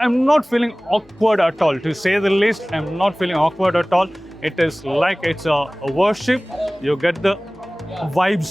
I'm not feeling awkward at all. To say the least, I'm not feeling awkward at all. It is like it's a, a worship. You get the vibes,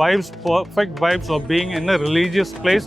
vibes, perfect vibes of being in a religious place.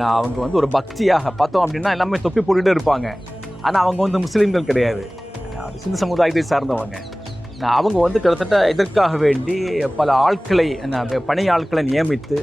நான் அவங்க வந்து ஒரு பக்தியாக பார்த்தோம் அப்படின்னா எல்லாமே தொப்பி போட்டுட்டு இருப்பாங்க ஆனால் அவங்க வந்து முஸ்லீம்கள் கிடையாது சிந்து சமுதாயத்தை சார்ந்தவங்க நான் அவங்க வந்து கிட்டத்தட்ட இதற்காக வேண்டி பல ஆட்களை என்ன, பணி ஆட்களை நியமித்து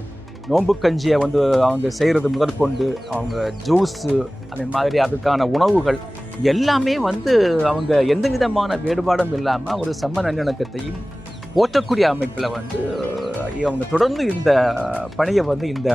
நோன்பு கஞ்சியை வந்து அவங்க செய்கிறது முதற்கொண்டு அவங்க ஜூஸு அதே மாதிரி அதுக்கான உணவுகள் எல்லாமே வந்து அவங்க எந்த விதமான வேறுபாடும் இல்லாமல் ஒரு சம நல்லிணக்கத்தையும் போற்றக்கூடிய அமைப்பில் வந்து அவங்க தொடர்ந்து இந்த பணியை வந்து இந்த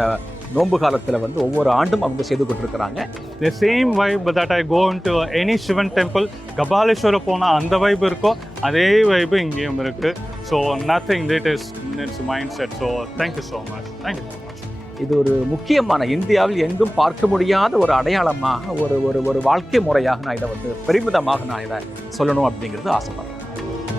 நோன்பு காலத்தில் வந்து ஒவ்வொரு ஆண்டும் அவங்க செய்து கொண்டிருக்கிறாங்க. The same vibe that I gone to any Shivan temple Kapaleeswaram போனால் அந்த வைப் இருக்கோ அதே வைப்பு இங்கேயும் இருக்குது so nothing that is it's mindset so thank you so much thank you so much இது ஒரு முக்கியமான இந்தியாவில் எங்கும் பார்க்க முடியாத ஒரு அடையாளமாக ஒரு ஒரு ஒரு வாழ்க்கை முறையாக நான் இதை வந்து பெருமிதமாக நான் இதை சொல்லணும் அப்படிங்கிறது ஆசைப்படுறேன்.